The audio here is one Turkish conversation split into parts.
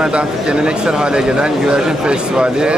Osmanlı'da artık geleneksel hale gelen Güvercin Festivali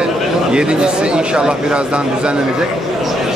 yedincisi inşallah birazdan düzenlenecek.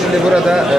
Şimdi burada e,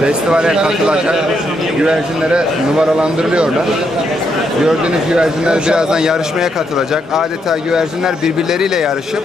festivale katılacak güvercinlere numaralandırılıyorlar. Gördüğünüz güvercinler birazdan yarışmaya katılacak. Adeta güvercinler birbirleriyle yarışıp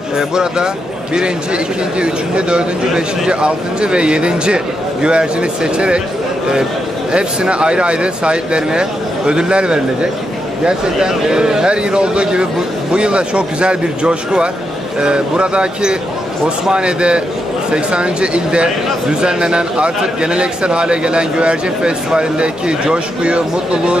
e, burada birinci, ikinci, üçüncü, dördüncü, beşinci, altıncı ve yedinci güvercini seçerek e, hepsine ayrı ayrı sahiplerine ödüller verilecek. Gerçekten e, her yıl olduğu gibi bu, bu yıl da çok güzel bir coşku var. E, buradaki Osmaniye'de 80. ilde düzenlenen artık geleneksel hale gelen Güvercin Festivali'ndeki coşkuyu, mutluluğu,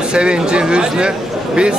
sevinci, hüznü biz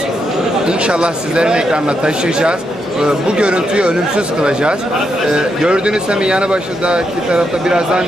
inşallah sizlerin ekranına taşıyacağız. Ee, Bu görüntüyü ölümsüz kılacağız. Ee, Gördüğünüz hemen yanı başındaki tarafta birazdan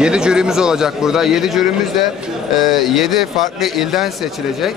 7 jürimiz olacak burada. 7 jürimiz de 7 farklı ilden seçilecek.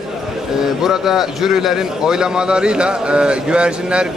Ee, Burada jürilerin oylamalarıyla e, güvercinler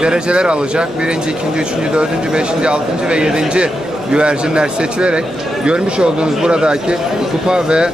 dereceler alacak. Birinci, ikinci, üçüncü, dördüncü, beşinci, altıncı ve yedinci güvercinler seçilerek görmüş olduğunuz buradaki kupa ve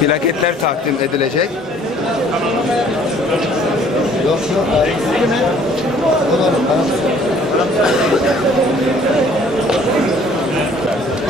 plaketler takdim edilecek.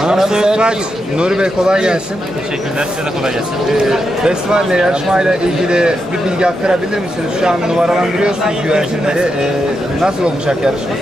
Anam kaç? Nuri Bey kolay gelsin. Teşekkürler. Size de kolay gelsin. Ee, festivalle, yarışmayla ilgili bir bilgi aktarabilir misiniz? Şu an numaralandırıyorsunuz güvercinleri. Ee, nasıl olacak yarışma?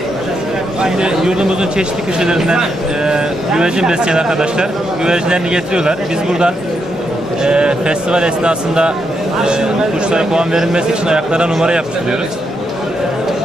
Şimdi yurdumuzun çeşitli köşelerinden e, güvercin besleyen arkadaşlar güvercinlerini getiriyorlar. Biz buradan e, festival esnasında e, kuşlara puan verilmesi için ayaklara numara yapıştırıyoruz.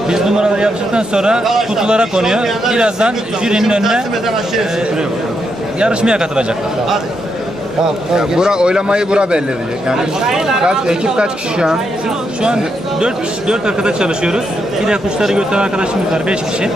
Biz numaraları yapıştıktan sonra kutulara konuyor. Birazdan jürinin önüne e, yarışmaya katılacaklar. Ya, bura oylamayı bura belli edecek. Yani kaç ekip kaç kişi şu an? Şu an 4 kişi, 4 arkadaş çalışıyoruz. Bir de kuşları götüren arkadaşımız var 5 kişi.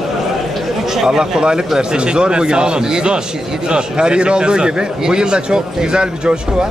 Allah kolaylık versin. Zor bugün için. Zor. Zor. Her yıl Gerçekten olduğu zor. gibi bu yıl da çok güzel bir coşku var.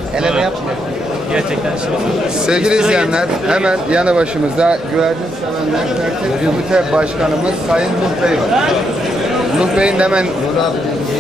Gerçekten işimiz zor. Sevgili izleyenler hemen yanı başımızda güvercin sevenler Tertip Komite Başkanımız Sayın Nuh Bey var. Nuh Bey'in de hemen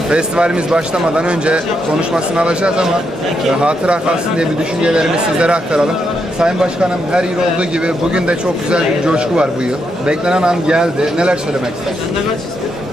festivalimiz başlamadan önce konuşmasını alacağız ama e, hatıra kalsın diye bir düşüncelerimizi sizlere aktaralım. Sayın Başkanım her yıl olduğu gibi bugün de çok güzel bir coşku var bu yıl. Beklenen an geldi. Neler söylemek istersiniz?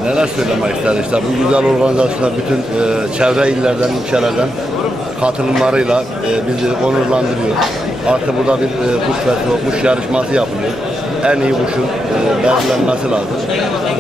Neler söylemek ister işte bu güzel organizasyonlar bütün e, çevre illerden, ilçelerden katılımlarıyla e, bizi onurlandırıyor. Artık burada bir e, kuş festivali, kuş yarışması yapılıyor. En iyi kuşun e, belirlenmesi lazım.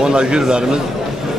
Ona jürilerimiz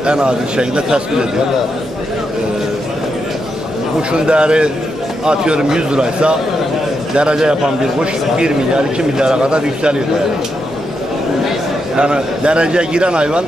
en adil şekilde tespit ediyor. E, kuşun değeri atıyorum 100 liraysa derece yapan bir kuş 1 milyar 2 milyara kadar yükseliyor. Yani. Yani dereceye giren hayvan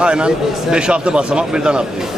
aynen 5-6 basamak birden atlıyor.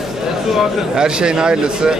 Her şeyin hayırlısı.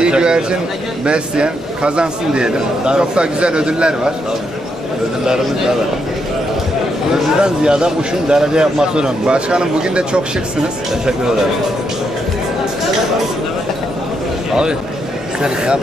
iyi güvercin besleyen kazansın diyelim. Çok da güzel ödüller var. Ödüllerimiz evet. Ödülden ziyade kuşun derece yapması önemli. Başkanım bugün de çok şıksınız. Teşekkür ederim. Abi. Sen yap.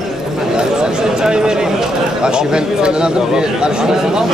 Aşı ben senden aldım bir karıştırma.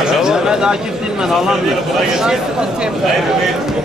Ben Akif Dilmen anlamıyorum.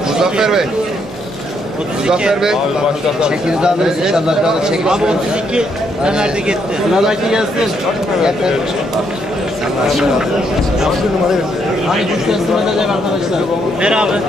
Muzaffer Bey. Muzaffer Bey. Çekinizi alırız inşallah daha da çekiniz. Abi 32 nerede gitti? Sıradaki gelsin. Hani kuş teslim edecek arkadaşlar. Ver abi.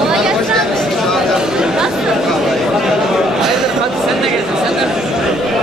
Kolay gelsin abi. Nasılsın?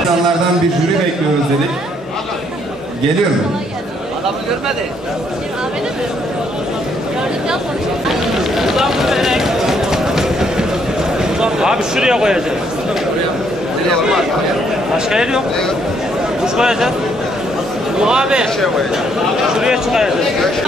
İnsanlardan bir jüri bekliyoruz dedik. Geliyor mu? Ahmet'e mi? Gördükten sonra. Abi şuraya koyacağız. Başka yer yok. Kuş koyacağız. Bu abi. Şuraya çıkacağız.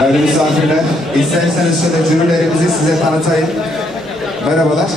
Değerli misafirler, isterseniz şöyle jürilerimizi size tanıtayım. Merhabalar.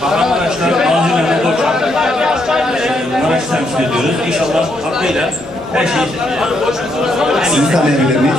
Kahramanmaraş'tan Anzur'la Koç Maraş'ı temsil ediyoruz. İnşallah hakkıyla her şey Sizi tanıyabilir miyiz?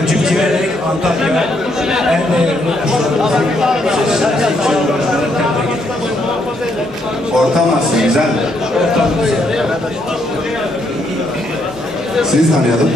Küçük Civerek Antalya en değerli Ortam nasıl? Güzel mi? Sizi tanıyalım.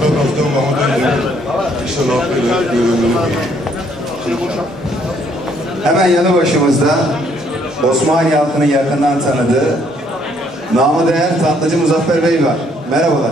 Fenerbahçe'den Mahmut Öncü. İnşallah böyle görünümlü. Hemen yanı başımızda Osmaniye halkının yakından tanıdığı namı değer tatlıcı Muzaffer Bey var. Merhabalar.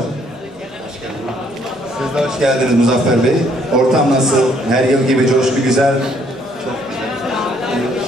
Siz de hoş geldiniz Muzaffer Bey. Ortam nasıl? Her yıl gibi coşku güzel.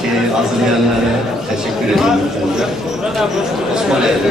Şey, hazırlayanlara teşekkür ediyorum. Osmaniye'de.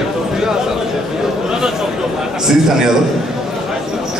Sizi tanıyalım.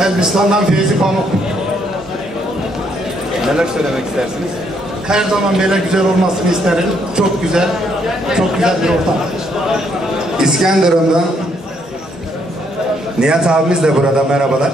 Elbistan'dan Feyzi Pamuk. Neler söylemek istersiniz? Her zaman böyle güzel olmasını isterim. Çok güzel. Çok güzel bir ortam. İskenderun'dan Nihat abimiz de burada. Merhabalar.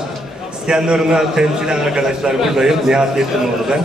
İskenderun'a temsilen arkadaşlar buradayım. Nihat Yetimoğlu ben.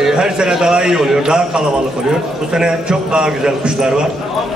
Ee, her sene daha iyi oluyor, daha kalabalık oluyor. Bu sene çok daha güzel kuşlar var.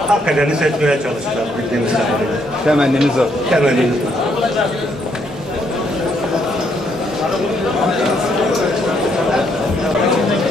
Hakikaten seçmeye çalışacağız bildiğimiz kadarıyla. Temenniniz o. Temennimiz.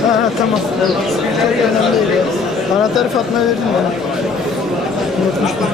Ha, ha tamam. Çok önemli değil. Anahtarı Fatma'ya verdim ben. Unutmuştum.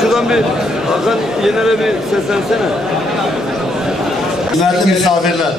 Şuradan bir Hakan Yener'e bir seslensene. Değerli misafirler,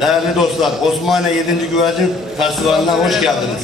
değerli dostlar, Osmaniye 7. Güvercin Festivali'ne hoş geldiniz.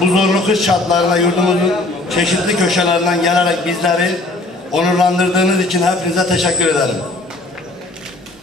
Bu zorlu kış şartlarında yurdumuzun çeşitli köşelerinden gelerek bizleri onurlandırdığınız için hepinize teşekkür ederim.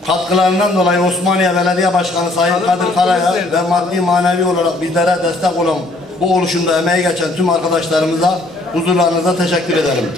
Katkılarından dolayı Osmaniye Belediye Başkanı Sayın Kadir Karaya ve maddi manevi olarak bizlere destek olan bu oluşumda emeği geçen tüm arkadaşlarımıza huzurlarınıza teşekkür ederim.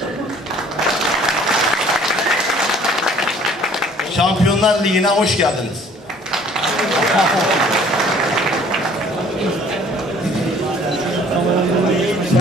Şampiyonlar Ligi'ne hoş geldiniz.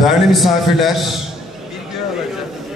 Değerli misafirler,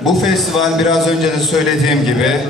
bu festival biraz önce de söylediğim gibi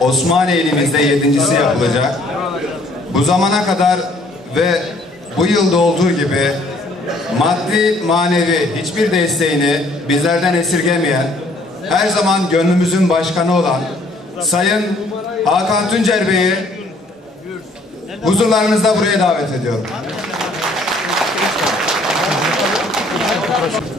Osmaniye elimizde yedincisi yapılacak. Bu zamana kadar ve bu yılda olduğu gibi maddi manevi hiçbir desteğini bizlerden esirgemeyen, her zaman gönlümüzün başkanı olan Sayın Hakan Tuncer Bey'i huzurlarınızda buraya davet ediyorum.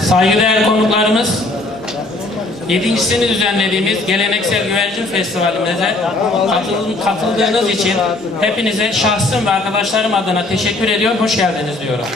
Saygıdeğer konuklarımız, yedincisini düzenlediğimiz geleneksel güvercin festivalimize katıl- katıldığınız için hepinize şahsım ve arkadaşlarım adına teşekkür ediyor, hoş geldiniz diyorum.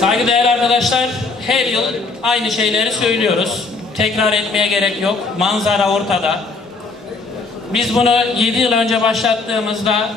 Saygıdeğer arkadaşlar, her yıl aynı şeyleri söylüyoruz. Tekrar etmeye gerek yok. Manzara ortada. Biz bunu 7 yıl önce başlattığımızda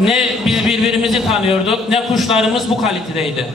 ne biz birbirimizi tanıyorduk ne kuşlarımız bu kalitedeydi.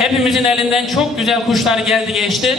Hepimizin elinden çok güzel kuşlar geldi geçti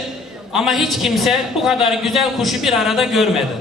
ama hiç kimse bu kadar güzel kuşu bir arada görmedi.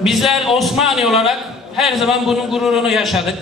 Bizler Osmaniye olarak her zaman bunun gururunu yaşadık.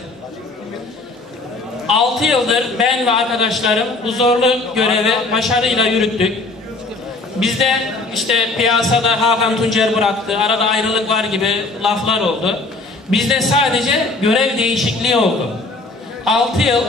6 yıldır ben ve arkadaşlarım bu zorlu görevi başarıyla yürüttük. Bizde işte piyasada Hakan Tuncer bıraktı, arada ayrılık var gibi laflar oldu. Bizde sadece görev değişikliği oldu. 6 yıl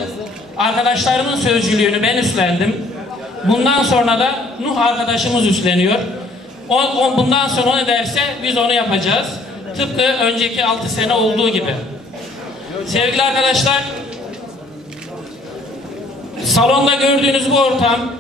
arkadaşlarımın sözcülüğünü ben üstlendim. Bundan sonra da Nuh arkadaşımız üstleniyor. O, o bundan sonra ne derse biz onu yapacağız. Tıpkı önceki 6 sene olduğu gibi. Sevgili arkadaşlar, salonda gördüğünüz bu ortam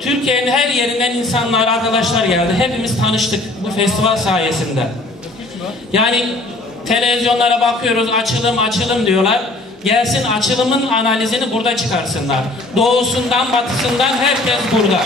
Türkiye'nin her yerinden insanlar, arkadaşlar geldi. Hepimiz tanıştık bu festival sayesinde. Yani televizyonlara bakıyoruz açılım açılım diyorlar. Gelsin açılımın analizini burada çıkarsınlar. Doğusundan batısından herkes burada.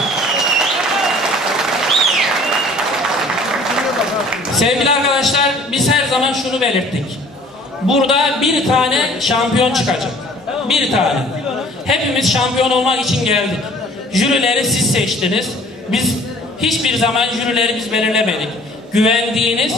Sevgili arkadaşlar biz her zaman şunu belirttik. Burada bir tane şampiyon çıkacak. Bir tane. Hepimiz şampiyon olmak için geldik. Jürileri siz seçtiniz. Biz hiçbir zaman jürileri biz belirlemedik. Güvendiğiniz,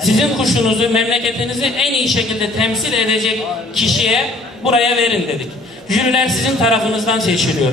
sizin kuşunuzu, memleketinizi en iyi şekilde temsil edecek kişiye buraya verin dedik. Jüriler sizin tarafınızdan seçiliyor.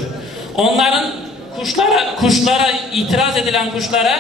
Onların kuşlara, kuşlara itiraz edilen kuşlara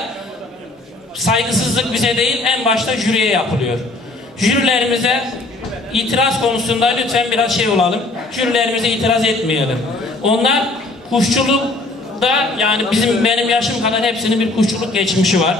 saygısızlık bize değil en başta jüriye yapılıyor. Jürilerimize itiraz konusunda lütfen biraz şey olalım. Jürilerimize itiraz etmeyelim. Onlar kuşçulukta yani bizim benim yaşım kadar hepsinin bir kuşçuluk geçmişi var.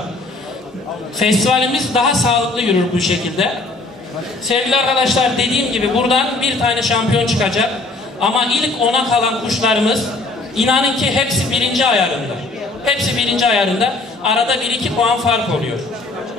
Festivalimiz daha sağlıklı yürür bu şekilde. Sevgili arkadaşlar dediğim gibi buradan bir tane şampiyon çıkacak. Ama ilk ona kalan kuşlarımız inanın ki hepsi birinci ayarında. Hepsi birinci ayarında. Arada bir iki puan fark oluyor.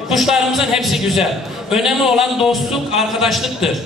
Kuşlarımızın hepsi güzel. Önemli olan dostluk, arkadaşlıktır.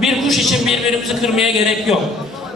Bir kuş için birbirimizi kırmaya gerek yok.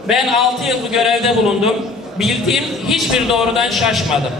Ben 6 yıl bu görevde bulundum. Bildiğim hiçbir doğrudan şaşmadım.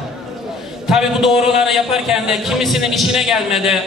Tabi bu doğruları yaparken de kimisinin işine gelmedi,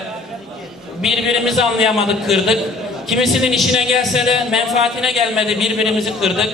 birbirimizi anlayamadık, kırdık. Kimisinin işine gelse de menfaatine gelmedi, birbirimizi kırdık.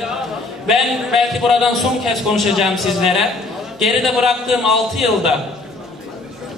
Ben belki buradan son kez konuşacağım sizlere. Geride bıraktığım 6 yılda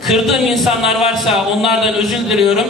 kırdığım insanlar varsa onlardan özür diliyorum.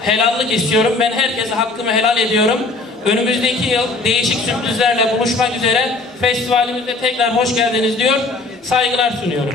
Helallik istiyorum. Ben herkese hakkımı helal ediyorum. Önümüzdeki yıl değişik sürprizlerle buluşmak üzere festivalimizde tekrar hoş geldiniz diyor. Saygılar sunuyorum.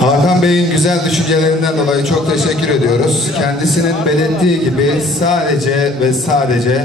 Hakan Bey'in güzel düşüncelerinden dolayı çok teşekkür ediyoruz. Kendisinin belirttiği gibi sadece ve sadece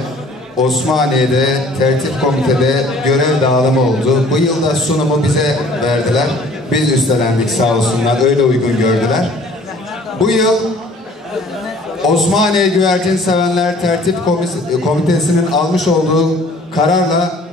Osmaniye'de tertip komitede görev dağılımı oldu. Bu yılda sunumu bize verdiler. Biz üstlendik sağ olsunlar. Öyle uygun gördüler. Bu yıl Osmaniye Güvercin Sevenler Tertip Komitesi'nin almış olduğu kararla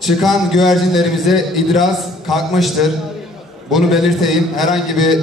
çıkan güvercinlerimize idraz kalkmıştır. Bunu belirteyim. Herhangi bir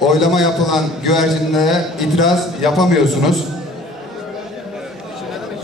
oylama yapılan güvercinlere itiraz yapamıyorsunuz.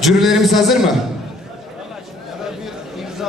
Jürilerimiz hazır mı?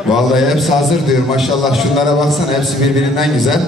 Vallahi hepsi hazır diyor. Maşallah şunlara baksana hepsi birbirinden güzel.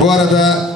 Bu arada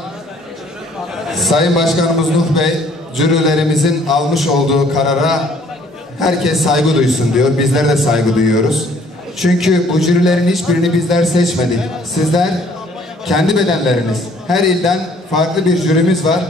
Sayın Başkanımız Nuh Bey jürilerimizin almış olduğu karara herkes saygı duysun diyor. Bizler de saygı duyuyoruz. Çünkü bu jürilerin hiçbirini bizler seçmedik. Sizler kendi bedenleriniz. Her ilden farklı bir jürimiz var.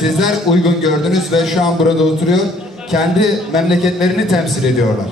Sizler uygun gördünüz ve şu an burada oturuyor. Kendi memleketlerini temsil ediyorlar.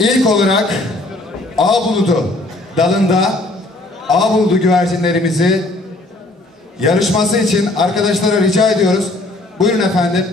İlk olarak A buludu dalında A buludu güvercinlerimizi yarışması için arkadaşlara rica ediyoruz. Buyurun efendim.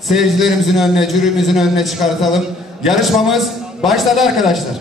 Seyircilerimizin önüne, jürimizin önüne çıkartalım. Yarışmamız başladı arkadaşlar.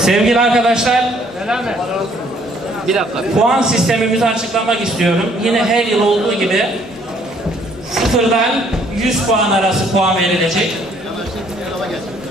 Sevgili arkadaşlar, bir dakika. Puan sistemimizi açıklamak istiyorum. Yine her yıl olduğu gibi sıfırdan 100 puan arası puan verilecek.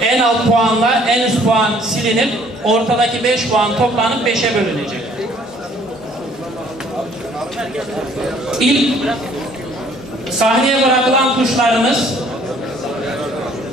En alt puanla en üst puan silinip ortadaki 5 puan toplanıp 5'e bölünecek. İlk sahneye bırakılan kuşlarımız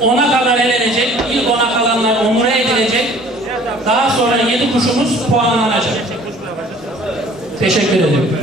ona kadar elenecek. İlk ona kalanlar onure edilecek. Daha sonra yedi kuşumuz puanlanacak. Teşekkür ederim.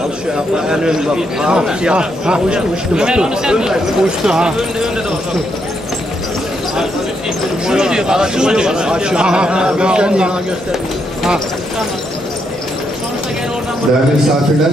Al şu yapma en ön bak. Ha, ha, ha, uçtu, uçtu. Uçtu ha. Önde, önde de uçtu. Şunu diyor bak, şunu diyor. Değerli misafirler,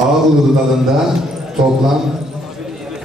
Ağbuludu dalında toplam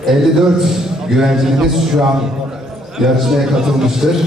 54 güvercinimiz şu an yarışmaya katılmıştır.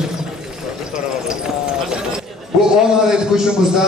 Bu 10 adet kuşumuzda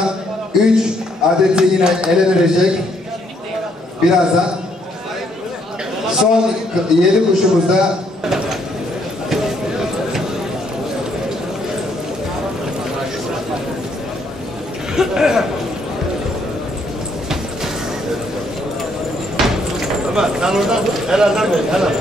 3 adeti yine elenilecek. Birazdan. Son 7 kuşumuzda Tamam, sen oradan helalden ver, helal.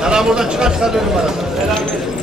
Sana buradan çıkar çıkar dönüm bana. Helal verin.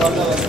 Thank you.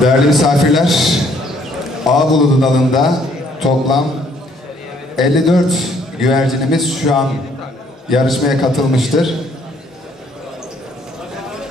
Değerli misafirler, A buludu dalında toplam 54 güvercinimiz şu an yarışmaya katılmıştır.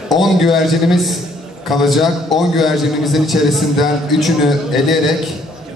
10 güvercinimiz kalacak. 10 güvercinimizin içerisinden 3'ünü eleyerek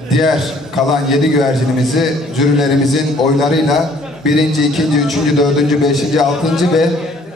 diğer kalan 7 güvercinimizi jürilerimizin oylarıyla birinci, ikinci, üçüncü, dördüncü, beşinci, altıncı ve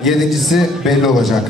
yedincisi belli olacak.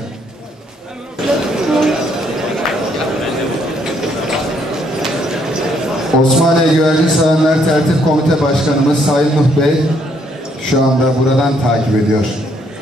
Osmaniye Güvercin Sevenler Tertip Komite Başkanımız Sayın Nuh Bey şu anda buradan takip ediyor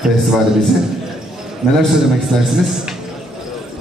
festivalimizi. Neler söylemek istersiniz?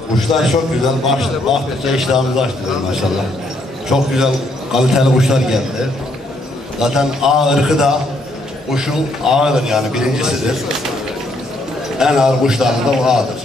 Kuşlar çok güzel. Baş, baktıkça iştahımızı açtırıyor maşallah. Çok güzel kaliteli kuşlar geldi. Zaten A ırkı da kuşun ağıdır yani birincisidir. En ağır kuşların da bu A'dır.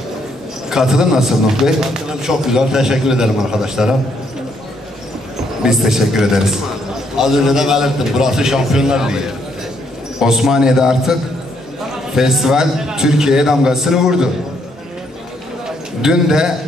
Katılım nasıl Nuh Bey? Katılım çok güzel. Teşekkür ederim arkadaşlara. Biz teşekkür ederiz. Az önce de belirttim. Burası Şampiyonlar Ligi. Osmaniye'de artık festival Türkiye'ye damgasını vurdu. Dün de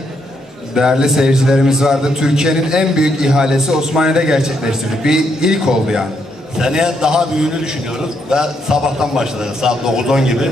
değerli seyircilerimiz vardı. Türkiye'nin en büyük ihalesi Osmaniye'de gerçekleştirdik. Bir ilk oldu yani. Seneye daha büyüğünü düşünüyoruz ve sabahtan başlayacağız saat 9-10 gibi.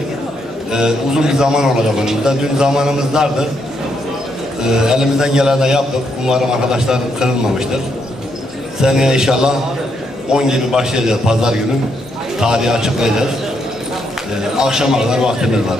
Ee, uzun bir zaman olacak önümüzde. Dün zamanımız dardı. Ee, elimizden geleni yaptık. Umarım arkadaşlar kırılmamıştır. Seneye inşallah 10 gibi başlayacağız pazar günü. Tarihi açıklayacağız. Ee, akşama kadar vaktimiz var.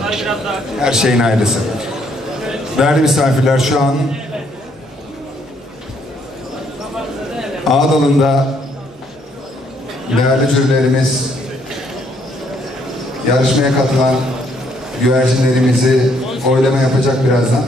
Her şeyin ailesi. Değerli misafirler şu an A dalında değerli jürilerimiz yarışmaya katılan güvercinlerimizi oylama yapacak birazdan.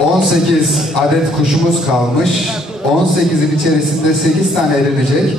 18 adet kuşumuz kalmış. 18'in içerisinde 8 tane elenecek.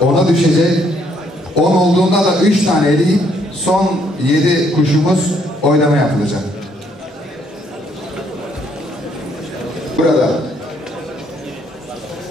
Ona düşecek. 10 olduğunda da 3 tane eleyip son 7 kuşumuz oylama yapılacak. Burada.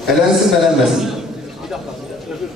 Elensin elenmesin?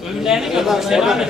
Önlerini götür. Selam et.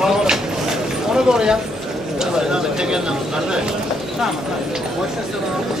Ona doğru ya.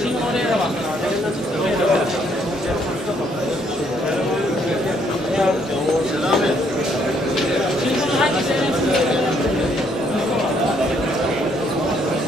Şimdi oraya da bak.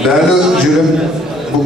Değerli jürim, bu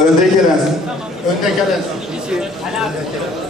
öndeki elensin. Önde gelen.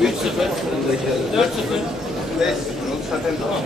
3-0. 4-0.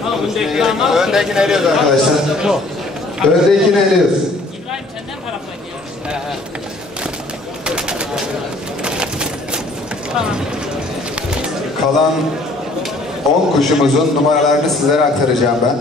Tamam, öndeki ama Öndekini eliyoruz arkadaşlar. Öndekini eliyoruz. İbrahim senden taraftaki ya. Kalan 10 kuşumuzun numaralarını sizlere aktaracağım ben.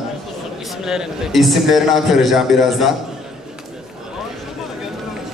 İsimlerini aktaracağım birazdan.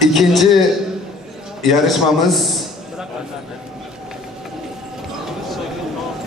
İkinci yarışmamız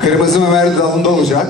Kırmızı Memer dalında olacak.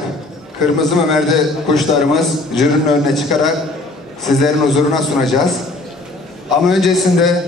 Kırmızı Memer'de kuşlarımız jürinin önüne çıkarak sizlerin huzuruna sunacağız. Ama öncesinde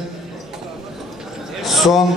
son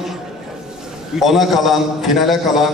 ona kalan, finale kalan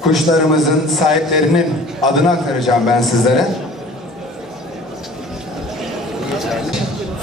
kuşlarımızın sahiplerinin adını aktaracağım ben sizlere.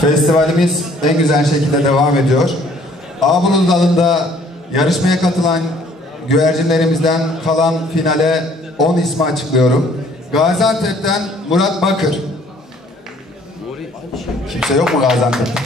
Festivalimiz en güzel şekilde devam ediyor. Ağbunun dalında yarışmaya katılan güvercinlerimizden kalan finale 10 ismi açıklıyorum. Gaziantep'ten Murat Bakır. Kimse yok mu Gaziantep'te?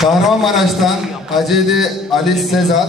Kahramanmaraş'tan Hacedi Ali Sezal.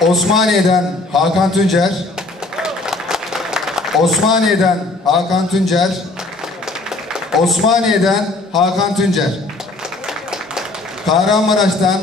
Osmaniye'den Hakan Tuncer. Osmaniye'den Hakan Tuncer. Osmaniye'den Hakan Tuncer. Kahramanmaraş'tan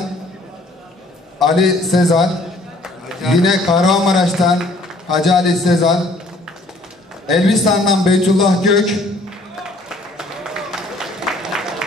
Ali Sezal. Yine Kahramanmaraş'tan Hacı Ali Sezal. Elbistan'dan Beytullah Gök.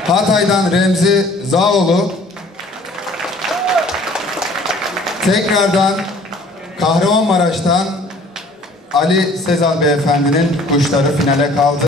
Hatay'dan Remzi Zaoğlu. Tekrardan Kahramanmaraş'tan Ali Sezal Beyefendinin kuşları finale kaldı.